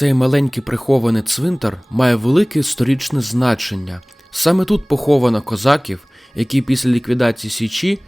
Цей маленький прихований цвинтар має велике історичне значення. Саме тут поховано козаків, які після ліквідації Січі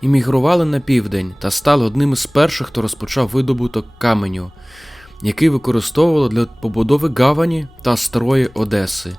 іммігрували на південь та стали одним із перших, хто розпочав видобуток каменю, який використовували для побудови гавані та старої Одеси.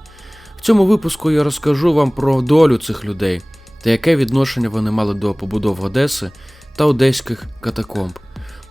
В цьому випуску я розкажу вам про долю цих людей та яке відношення вони мали до побудов Одеси та одеських катакомб.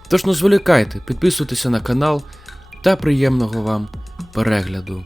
Тож не зволікайте, підписуйтеся на канал та приємного вам перегляду.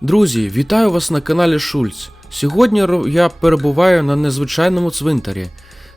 Друзі, вітаю вас на каналі Шульц. Сьогодні я перебуваю на незвичайному цвинтарі.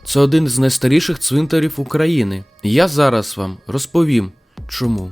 Це один з найстаріших цвинтарів України. Я зараз вам розповім, чому.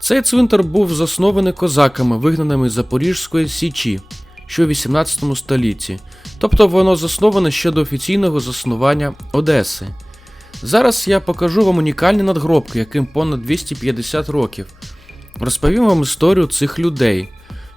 Цей цвинтар був заснований козаками, вигнаними з Запорізької Січі, що в 18 столітті. Тобто воно засноване ще до офіційного заснування Одеси. Зараз я покажу вам унікальні надгробки, яким понад 250 років. Розповім вам історію цих людей,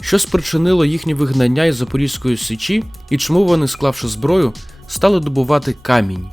що спричинило їхнє вигнання із Запорізької Січі і чому вони, склавши зброю, стали добувати камінь.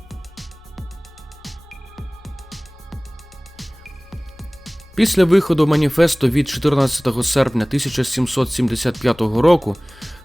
Після виходу маніфесту від 14 серпня 1775 року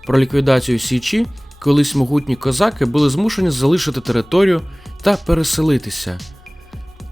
про ліквідацію Січі, колись могутні козаки були змушені залишити територію та переселитися.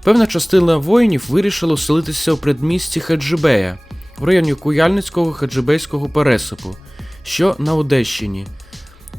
Певна частина воїнів вирішила оселитися у предмісті Хаджибея в районі Куяльницького Хаджибейського пересипу, що на Одещині.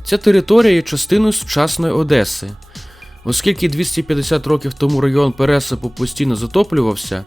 Ця територія є частиною сучасної Одеси. Оскільки 250 років тому район пересипу постійно затоплювався,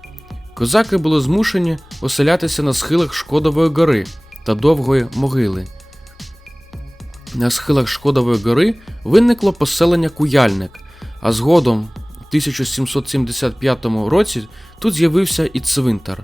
козаки були змушені оселятися на схилах Шкодової гори та Довгої могили. На схилах Шкодової гори виникло поселення Куяльник, а згодом в 1775 році тут з'явився і цвинтар.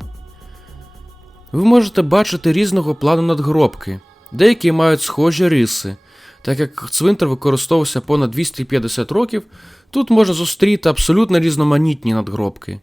Ви можете бачити різного плану надгробки, деякі мають схожі риси. Так як цвинтар використовувався понад 250 років, тут можна зустріти абсолютно різноманітні надгробки.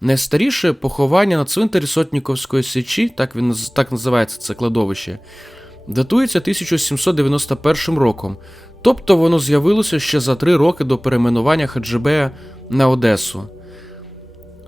Найстаріше поховання на цвинтарі Сотніковської січі, так, він, так називається це кладовище, датується 1791 роком, тобто воно з'явилося ще за три роки до перейменування Хаджибея на Одесу.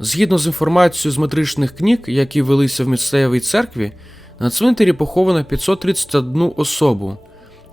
Згідно з інформацією з метричних книг, які велися в місцевій церкві, на цвинтарі поховано 531 особу.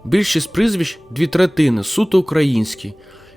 Більшість прізвищ дві третини, суто українські,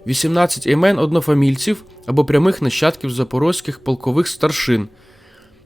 18 імен однофамільців або прямих нащадків запорозьких полкових старшин.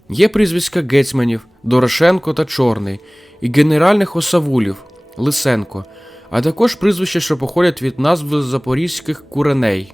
Є прізвиська гетьманів Дорошенко та Чорний, і генеральних осавулів Лисенко, а також прізвища, що походять від назви запорізьких куреней.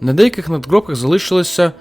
На деяких надгробках залишилися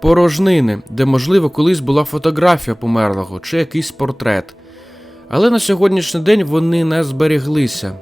порожнини, де, можливо, колись була фотографія померлого чи якийсь портрет. Але на сьогоднішній день вони не зберіглися.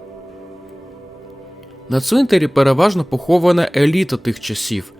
На цвинтарі переважно похована еліта тих часів.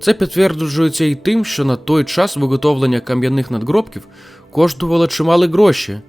Це підтверджується і тим, що на той час виготовлення кам'яних надгробків коштувало чимали гроші,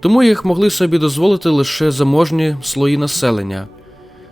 тому їх могли собі дозволити лише заможні слої населення.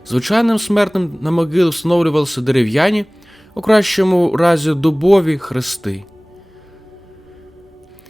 Звичайним смертним на могили встановлювалися дерев'яні, у кращому разі дубові хрести.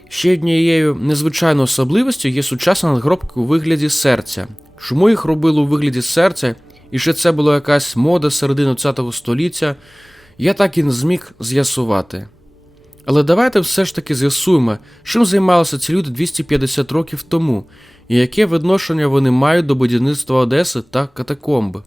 Ще однією незвичайною особливістю є сучасна надгробка у вигляді серця. Чому їх робили у вигляді серця, і ще це була якась мода середини ХХ століття, я так і не зміг з'ясувати. Але давайте все ж таки з'ясуємо, чим займалися ці люди 250 років тому, і яке відношення вони мають до будівництва Одеси та катакомб.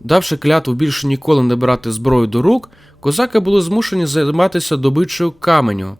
Давши клятву більше ніколи не брати зброю до рук, козаки були змушені займатися добичею каменю.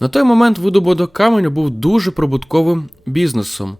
На той момент видобуток каменю був дуже прибутковим бізнесом.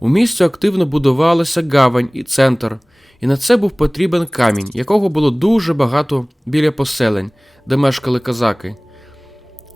У місті активно будувалася гавань і центр, і на це був потрібен камінь, якого було дуже багато біля поселень, де мешкали козаки.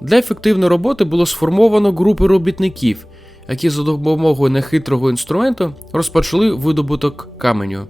Для ефективної роботи було сформовано групи робітників, які за допомогою нехитрого інструменту розпочали видобуток каменю.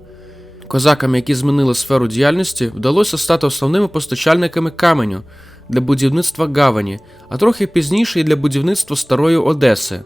Козакам, які змінили сферу діяльності, вдалося стати основними постачальниками каменю для будівництва гавані, а трохи пізніше і для будівництва старої Одеси.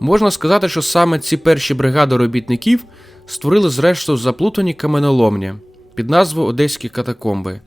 Можна сказати, що саме ці перші бригади робітників створили зрештою заплутані каменоломні під назвою Одеські катакомби.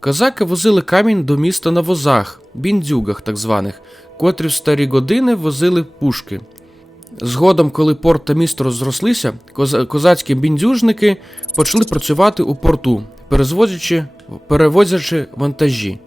Козаки возили камінь до міста на возах, біндюгах так званих, котрі в старі години возили пушки. Згодом, коли порт та місто розрослися, козацькі біндюжники почали працювати у порту, перевозячи вантажі.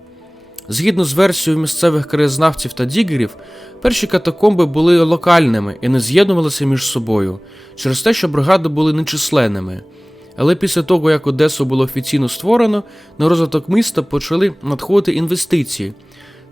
Згідно з версією місцевих краєзнавців та дігерів, перші катакомби були локальними і не з'єднувалися між собою через те, що бригади були нечисленними. Але після того, як Одесу було офіційно створено, на розвиток міста почали надходити інвестиції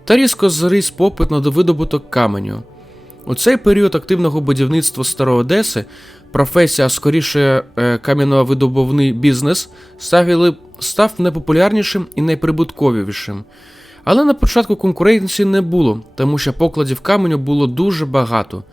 та різко зріс попит на видобуток каменю. У цей період активного будівництва Старої Одеси професія, а скоріше е, кам'яно-видобувний бізнес, ставили, став найпопулярнішим і найприбутковішим. Але на початку конкуренції не було, тому що покладів каменю було дуже багато.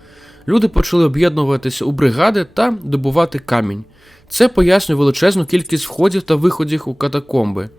Люди почали об'єднуватися у бригади та добувати камінь. Це пояснює величезну кількість входів та виходів у катакомби.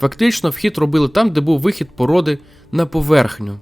Фактично, вхід робили там, де був вихід породи на поверхню.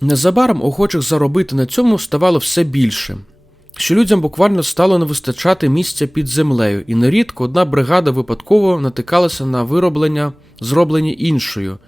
Незабаром охочих заробити на цьому ставало все більше, що людям буквально стало не вистачати місця під землею, і нерідко одна бригада випадково натикалася на вироблення, зроблені іншою.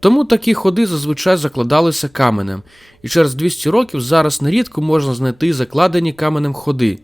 Тому такі ходи зазвичай закладалися каменем, і через 200 років зараз нерідко можна знайти закладені каменем ходи,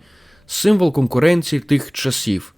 символ конкуренції тих часів.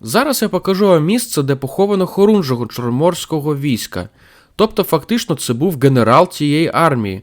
Зараз я покажу вам місце, де поховано хорунжого чорноморського війська. Тобто, фактично, це був генерал цієї армії,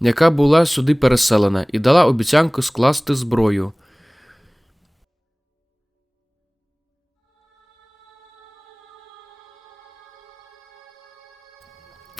яка була сюди переселена і дала обіцянку скласти зброю.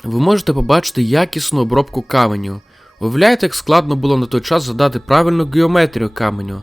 Ви можете побачити якісну обробку каменю. Уявляєте, як складно було на той час задати правильну геометрію каменю.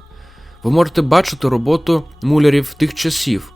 Ви можете бачити роботу мулярів тих часів.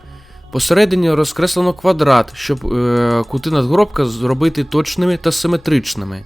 Посередині розкреслено квадрат, щоб е, кути надгробка зробити точними та симетричними.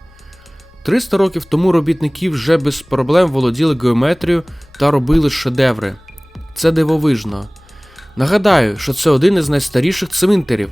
300 років тому робітники вже без проблем володіли геометрією та робили шедеври. Це дивовижно. Нагадаю, що це один із найстаріших цвинтарів,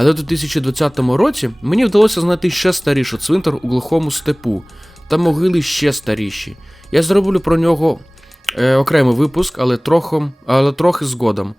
але у 2020 році мені вдалося знайти ще старіший цвинтар у глухому степу та могили ще старіші. Я зроблю про нього е, окремий випуск, але, трохом, але трохи згодом.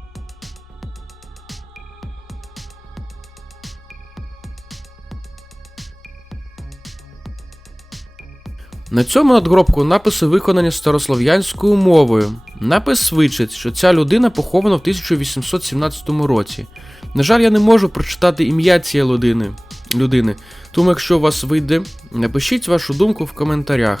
На цьому надгробку написи виконані старослов'янською мовою. Напис свідчить, що ця людина похована в 1817 році. На жаль, я не можу прочитати ім'я цієї людини, людини, тому якщо у вас вийде, напишіть вашу думку в коментарях.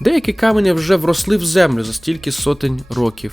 Деякі камені вже вросли в землю за стільки сотень років.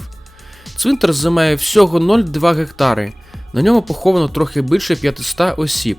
Цвинтар займає всього 0,2 гектари. На ньому поховано трохи більше 500 осіб.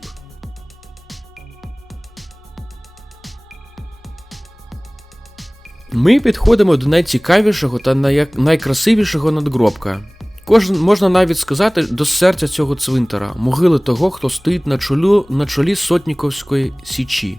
Ми підходимо до найцікавішого та най- найкрасивішого надгробка. Кожен можна навіть сказати до серця цього цвинтара, могили того, хто стоїть на чолі, на чолі Сотніковської січі.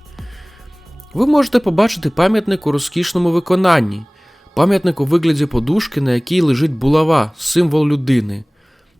Ви можете побачити пам'ятник у розкішному виконанні, пам'ятник у вигляді подушки, на якій лежить булава, символ людини,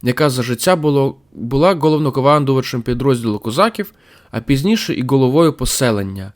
яка за життя було, була головнокомандувачем підрозділу козаків, а пізніше і головою поселення.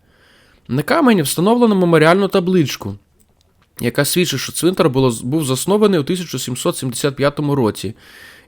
На камені встановлено меморіальну табличку, яка свідчить, що цвинтар було, був заснований у 1775 році,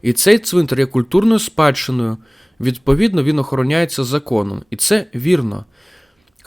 і цей цвинтар є культурною спадщиною, відповідно, він охороняється законом. І це вірно.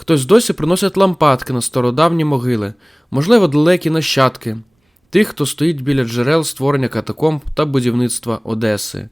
Хтось досі приносить лампадки на стародавні могили, можливо, далекі нащадки, тих, хто стоїть біля джерел створення катакомб та будівництва Одеси.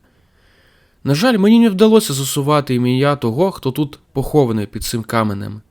На жаль, мені не вдалося засувати ім'я того, хто тут похований під цим каменем.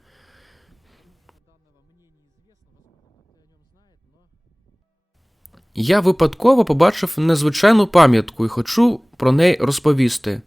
Я випадково побачив незвичайну пам'ятку і хочу про неї розповісти.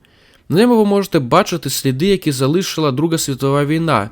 На ньому ви можете бачити сліди, які залишила Друга світова війна.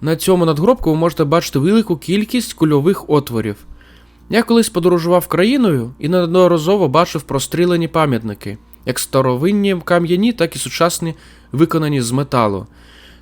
На цьому надгробку ви можете бачити велику кількість кульових отворів. Я колись подорожував країною і неодноразово бачив прострілені пам'ятники, як старовинні кам'яні, так і сучасні, виконані з металу.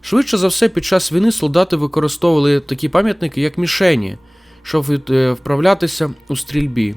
Швидше за все, під час війни солдати використовували такі пам'ятники як мішені, щоб е, вправлятися у стрільбі.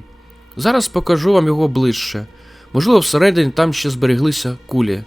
Зараз покажу вам його ближче. Можливо, всередині там ще збереглися кулі.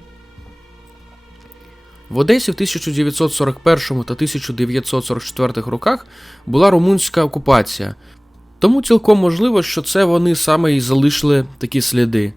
В Одесі в 1941 та 1944 роках була румунська окупація, тому цілком можливо, що це вони саме і залишили такі сліди.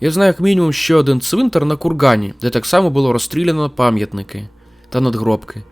Я знаю як мінімум ще один цвинтар на кургані, де так само було розстріляно пам'ятники та надгробки.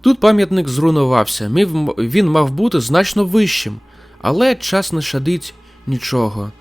Тут пам'ятник зруйнувався, він мав бути значно вищим, але час не шадить нічого.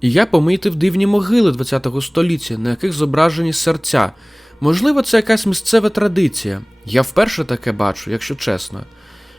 І я помітив дивні могили ХХ століття, на яких зображені серця. Можливо, це якась місцева традиція. Я вперше таке бачу, якщо чесно.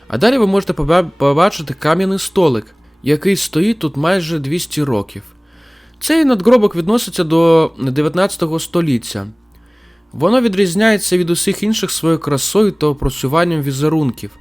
А далі ви можете побачити кам'яний столик, який стоїть тут майже 200 років. Цей надгробок відноситься до 19 століття. Воно відрізняється від усіх інших своєю красою та опрацюванням візерунків.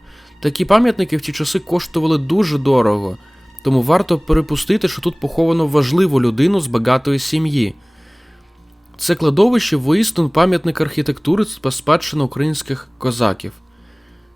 Такі пам'ятники в ті часи коштували дуже дорого, тому варто перепустити, що тут поховано важливу людину з багатої сім'ї. Це кладовище воістину пам'ятник архітектури та спадщини українських козаків.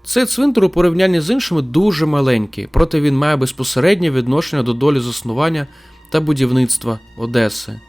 Цей цвинтар у порівнянні з іншими дуже маленький, проте він має безпосереднє відношення до долі заснування та будівництва Одеси.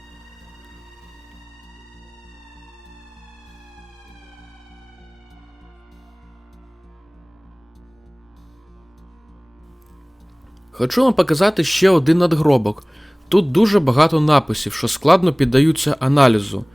Хочу вам показати ще один надгробок. Тут дуже багато написів, що складно піддаються аналізу.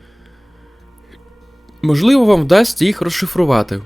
Можливо, вам вдасться їх розшифрувати.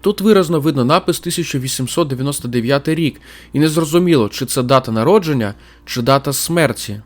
Тут виразно видно напис 1899 рік, і незрозуміло, чи це дата народження, чи дата смерті.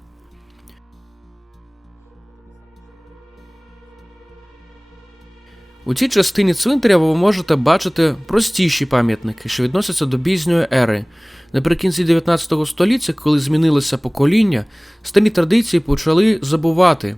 У цій частині цвинтаря ви можете бачити простіші пам'ятники, що відносяться до пізньої ери. Наприкінці 19 століття, коли змінилося покоління, старі традиції почали забувати.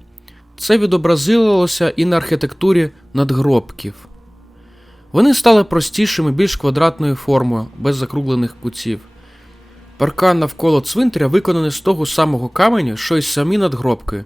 Це відобразилося і на архітектурі надгробків. Вони стали простішими, більш квадратною формою, без закруглених кутів. Паркан навколо цвинтаря виконаний з того самого каменю, що й самі надгробки.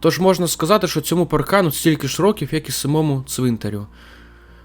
Тож можна сказати, що цьому паркану стільки ж років, як і самому цвинтарю.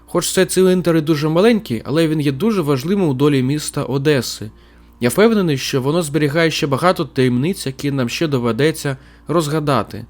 Хоч цей цвинтар і дуже маленький, але він є дуже важливим у долі міста Одеси. Я впевнений, що воно зберігає ще багато таємниць, які нам ще доведеться розгадати.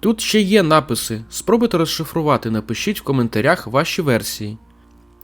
Тут ще є написи. Спробуйте розшифрувати, напишіть в коментарях ваші версії.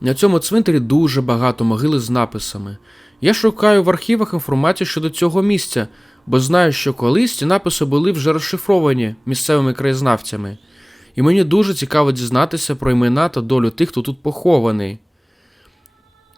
На цьому цвинтарі дуже багато могили з написами. Я шукаю в архівах інформацію щодо цього місця, бо знаю, що колись ці написи були вже розшифровані місцевими краєзнавцями, і мені дуже цікаво дізнатися про імена та долю тих, хто тут похований.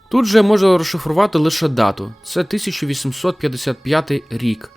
Тут же можу розшифрувати лише дату це 1855 рік.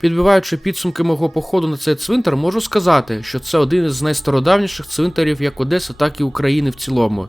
Підбиваючи підсумки мого походу на цей цвинтар, можу сказати, що це один із найстародавніших цвинтарів як Одеси, так і України в цілому.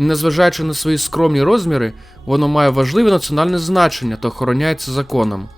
Незважаючи на свої скромні розміри, воно має важливе національне значення та охороняється законом.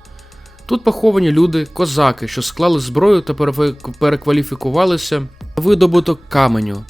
Тут поховані люди, козаки, що склали зброю та перекваліфікувалися в видобуток каменю.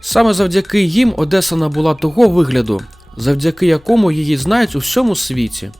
Саме завдяки їм Одеса набула того вигляду, завдяки якому її знають у всьому світі.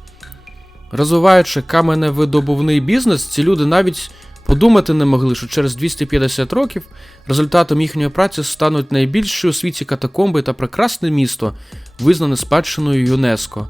Розвиваючи каменевидобувний бізнес, ці люди навіть подумати не могли, що через 250 років результатом їхньої праці стануть найбільші у світі катакомби та прекрасне місто, визнане спадщиною ЮНЕСКО.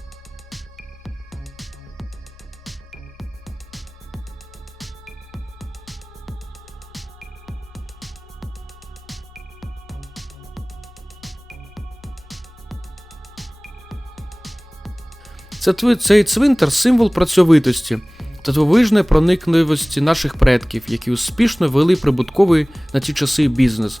Цей цвинтар символ працьовитості та дивовижної проникливості наших предків, які успішно вели прибутковий на ті часи бізнес.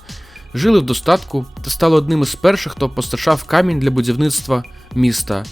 жили в достатку та стали одним із перших, хто постачав камінь для будівництва міста.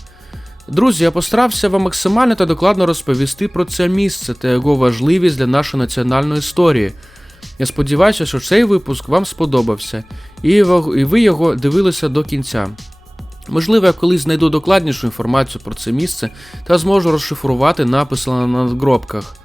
Друзі, я постарався вам максимально та докладно розповісти про це місце та його важливість для нашої національної історії. Я сподіваюся, що цей випуск вам сподобався, і ви- його дивилися до кінця. Можливо, я колись знайду докладнішу інформацію про це місце та зможу розшифрувати написи на надгробках.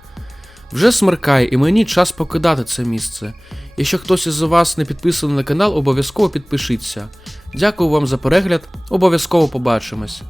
Вже смеркає, і мені час покидати це місце. Якщо хтось із вас не підписаний на канал, обов'язково підпишіться. Дякую вам за перегляд, обов'язково побачимось.